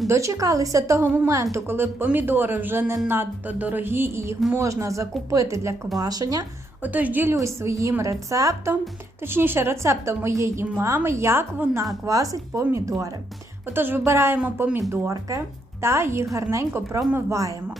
Дочекалися того моменту, коли помідори вже не надто дорогі і їх можна закупити для квашення. Отож ділюсь своїм рецептом, точніше, рецептом моєї мами, як вона квасить помідори. Отож, вибираємо помідорки та їх гарненько промиваємо.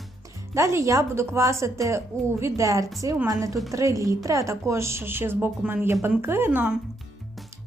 Далі я буду квасити у відерці. У мене тут 3 літри, а також ще з боку у мене є банкино.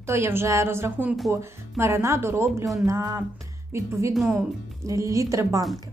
То я вже розрахунку маринаду роблю на відповідну літри банки.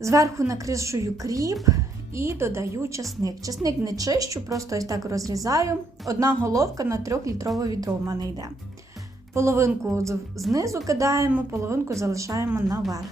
Зверху накришую кріп і додаю часник. Часник не чищу, просто ось так розрізаю. Одна головка на 3-літрове відро в мене йде. Половинку знизу кидаємо, половинку залишаємо наверх.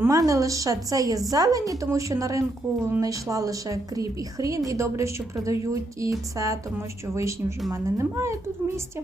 У мене лише це є зелені, тому що на ринку знайшла лише кріп і хрін, і добре, що продають і це, тому що вишні вже в мене немає тут в місті.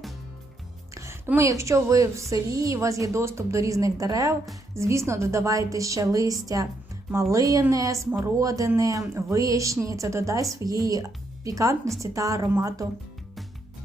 Тому, якщо ви в селі, і у вас є доступ до різних дерев, звісно, додавайте ще листя малини, смородини, вишні. Це додасть своєї пікантності та аромату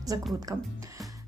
закруткам.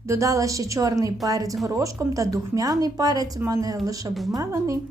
Додала ще чорний перець горошком та духмяний перець. У мене лише був мелений.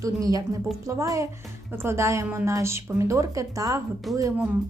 Тут ніяк не повпливає. Викладаємо наші помідорки та готуємо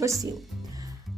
розсіл.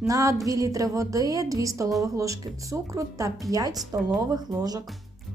На 2 літри води 2 столових ложки цукру та 5 столових ложок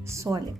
солі.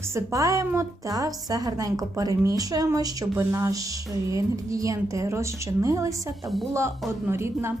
Всипаємо та все гарненько перемішуємо, щоб наші інгредієнти розчинилися та була однорідна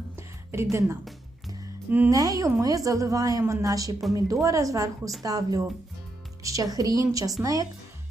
рідина. Нею ми заливаємо наші помідори, зверху ставлю ще хрін, часник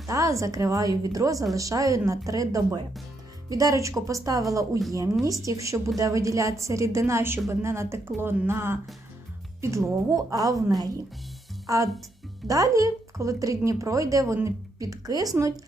та закриваю відро, залишаю на 3 доби. Відерочку поставила у ємність, якщо буде виділятися рідина, щоб не натекло на підлогу, а в неї. А далі, коли три дні пройде, вони підкиснуть,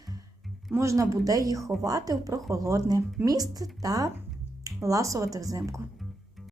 можна буде їх ховати в прохолодне місце та ласувати взимку.